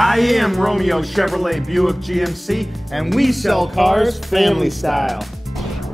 I am Romeo Chevrolet Buick GMC, and we sell cars family style.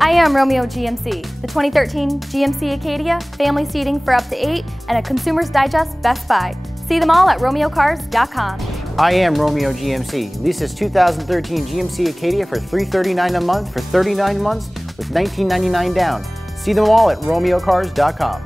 I am Romeo GMC, the 2013 GMC Acadia, family seating for up to eight, and a Consumer's Digest Best Buy. See them all at romeocars.com. I am Romeo GMC. Leases 2013 GMC Acadia for $339 a month for 39 months with $19.99 down. See them all at romeocars.com.